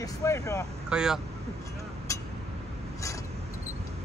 你说一声。可以啊。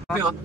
没有？